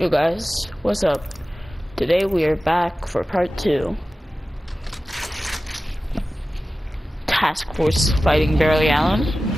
Yo guys, what's up? Today we are back for part two. Task Force fighting Barry Allen.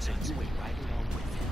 Superman went you went right along with him.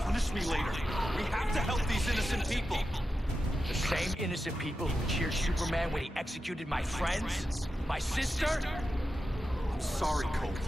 Punish me later. We have to help these innocent people. The same innocent people who cheered Superman when he executed my friends? My sister? I'm sorry, Cold.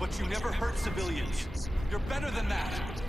But you never hurt civilians. You're better than that.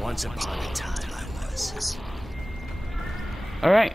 Once upon a time I was. Alright.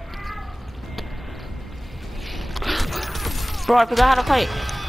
Bro, I forgot how to fight.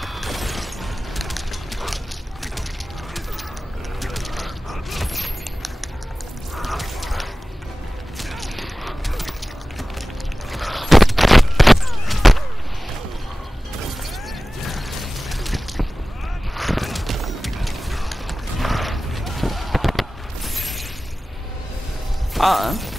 Uh-uh.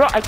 Bro, I...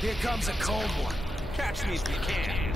Here comes a cold one. Catch me if you can.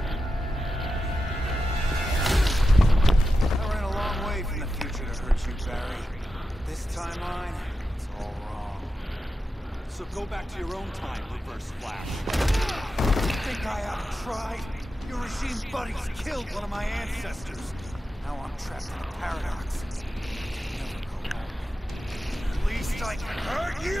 Least I can hurt you!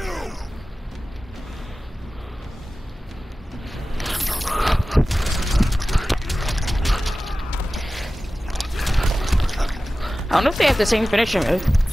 I don't know if they have the same finisher move.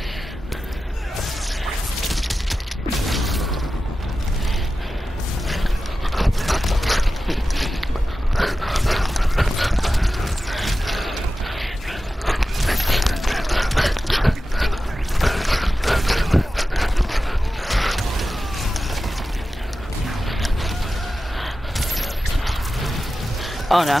Oh no.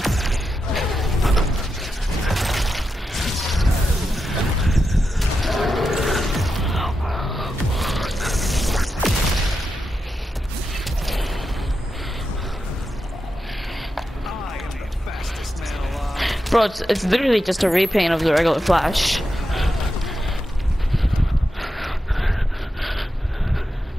Bro, it's, it's literally just a repaint of the regular Flash.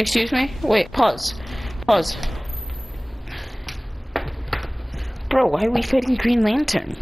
Excuse me? Wait, pause. Pause. Bro, why are we fighting Green Lantern?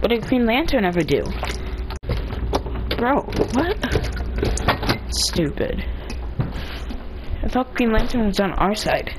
What did Green Lantern ever do? Bro, what? Stupid. I thought Green Lantern was on our side.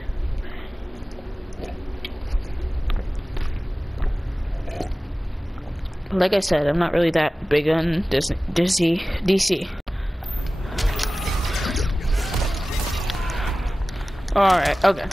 Like I said, I'm not really that big on Disney, Disney DC. Alright, okay.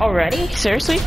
Already? Seriously?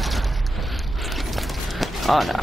Oh no.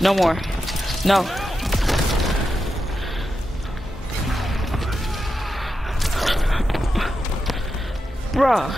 No more. No. Bruh.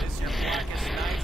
This your blackest night?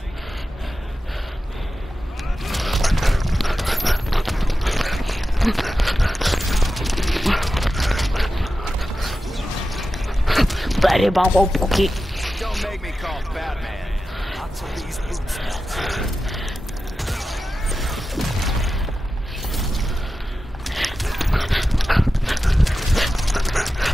Bloody bumble pookie. Don't make me call Batman.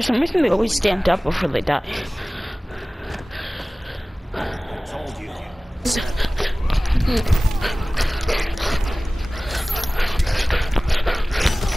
For some reason, they always stand up before they die.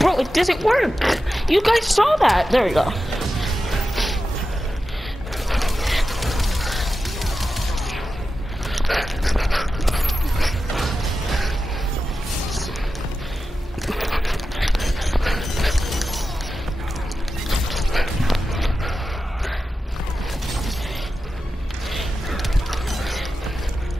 Bro, it doesn't work! You guys saw that! There we go.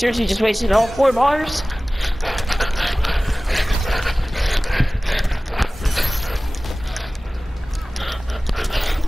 Seriously just wasted all four bars?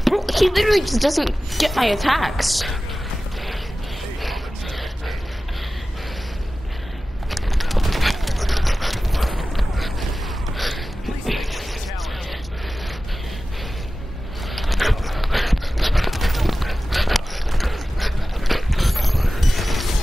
Bro, he literally just doesn't get my attacks.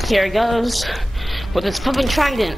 Here he goes with his fucking trident.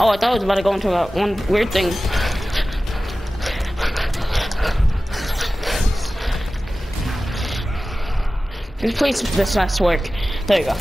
Oh, I thought I was about to go into that one weird thing. Just please, this to work. There you go.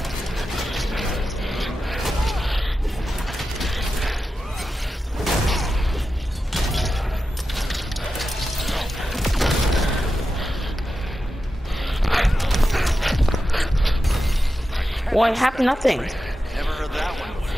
Well, I have nothing. Never heard that one before.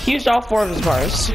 He used all four of his bars.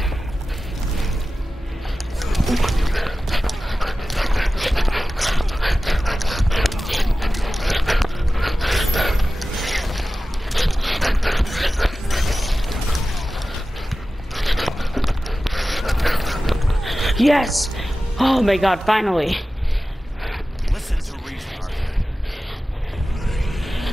Yes! Oh my god, finally.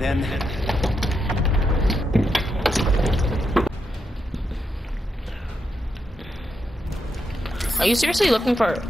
Then Are you seriously looking for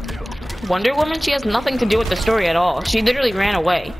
Wonder Woman? She has nothing to do with the story at all. She literally ran away.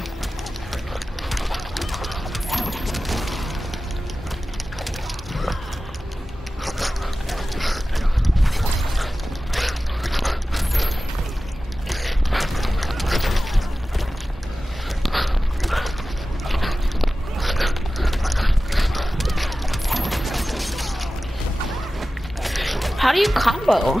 How do you combo?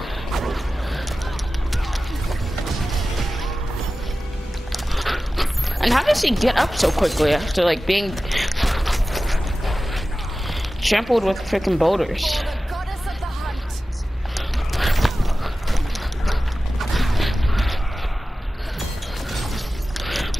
And how does he get up so quickly after like being trampled with freaking boulders?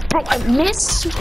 Bro, I missed.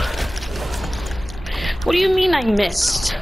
What do you mean I missed?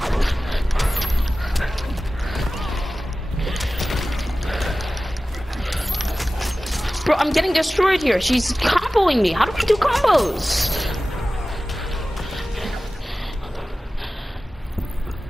Bro, I'm getting destroyed here. She's comboing me. How do I do combos?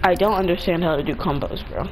I don't understand how to do combos, bro.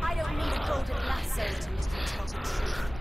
I don't need a golden lasso to live to tell the truth.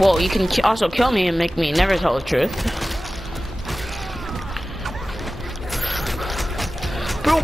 Well, you can also kill me and make me never tell the truth.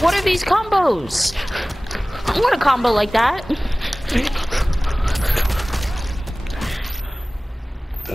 What are these combos? I want a combo like that.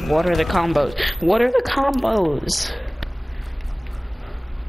What are the combos? What are the combos?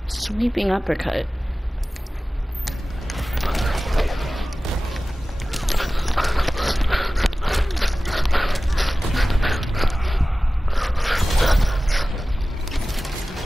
Sweeping uppercut.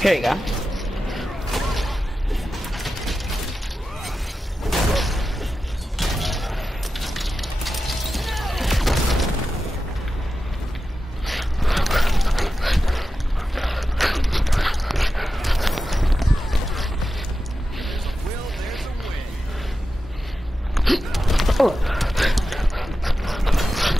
Here you go.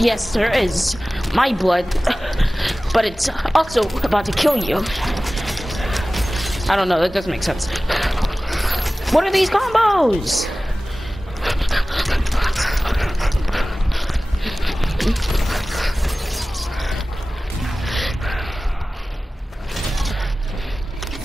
Yes, there is. My blood. But it's also about to kill you. I don't know, that doesn't make sense. What are these combos?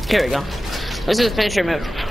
Here we go. This is the finisher move.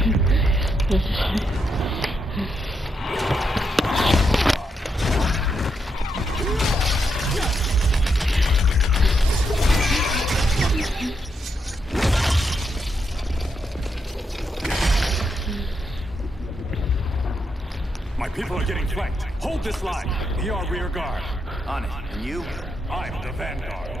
People are getting flanked. Hold this line. Be our rear guard. On it. And you? I'm the vanguard.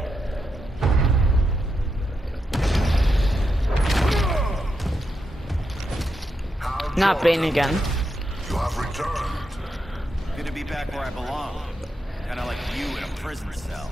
Not Bane again. You have returned. Good to be back where I belong. Kinda like you in a prison cell.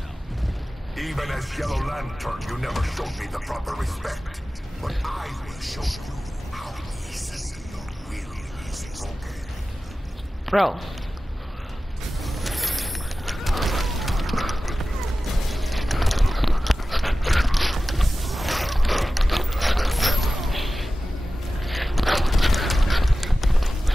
Even as Yellow Lantern, you never showed me the proper respect. But I will show you Bro.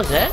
Was it?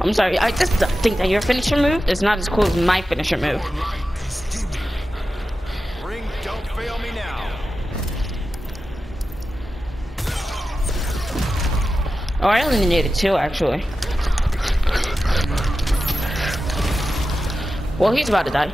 I'm sorry, I just think that your finisher move is not as cool as my finisher move. Ring, don't fail me now. Oh, I only needed two, actually. Well, he's about to die.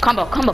Combo, combo.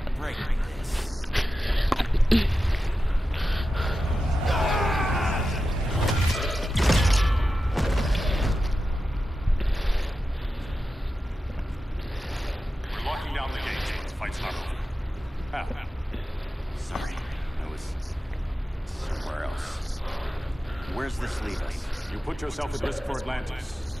Where's this leave us? you put yourself at risk for Atlantis.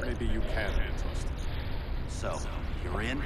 Maybe you can trusted. So, you're in?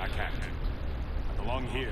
I can't. I belong here,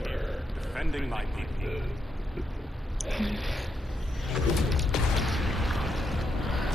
defending my people.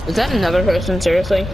Is that another person, seriously?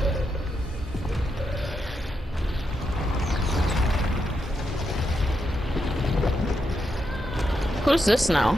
Who's this now?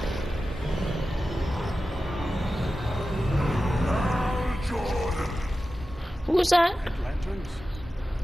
Who's that? Lanterns?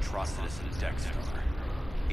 Atrocitus and Dex-Starr.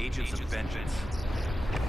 Agents of Vengeance.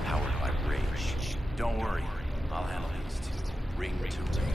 Powered by rage. Don't worry, I'll handle these two. Ring to ring.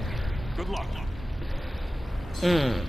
Good luck. Hmm.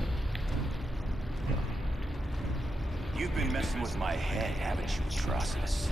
You've been messing with my head, haven't you, Atrocitus?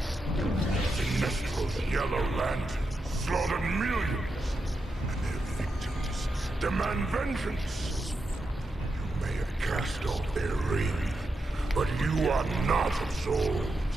Sinestro's Yellow Lantern slaughtered millions, and their victims demand vengeance. You may have cast off their ring, but you are not absolved.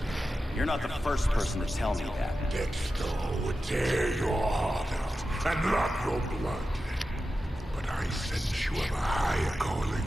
You're not the first person to tell me that. Dex-Starr would tear your heart out and lap your blood. But I sense you have a higher calling.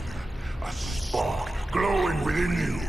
A spark glowing within you.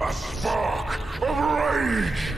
A spark of rage!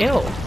Ew.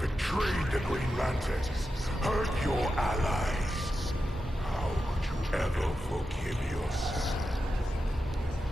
Betrayed the Green Lanterns, hurt your allies. How could you ever forgive yourself?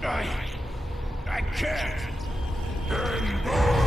I... I can't. Then burn!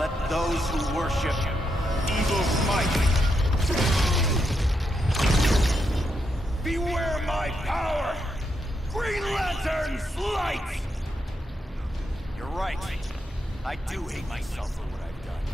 Let those who worship evil might beware my power! Green Lantern's light! You're right. I do hate myself for what I've done.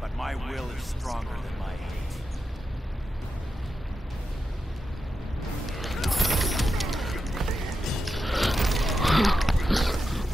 But my will is stronger than my hate.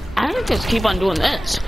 I just keep on doing this.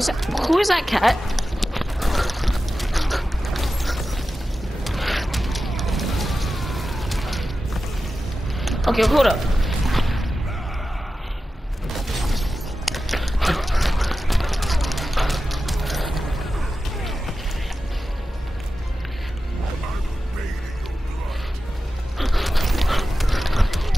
That? Who is that cat? Okay, hold up.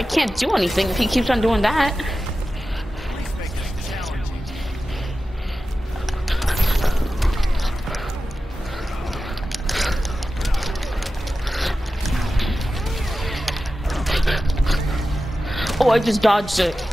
I can't do anything if he keeps on doing that. Oh, I just dodged it.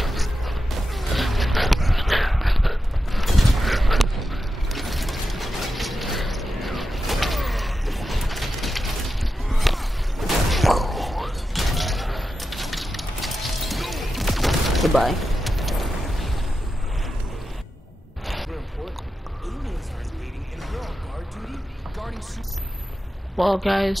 Well, guys,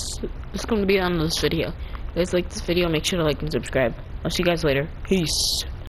this is going to be the end of this video. If you guys like this video, make sure to like and subscribe. I'll see you guys later. Peace.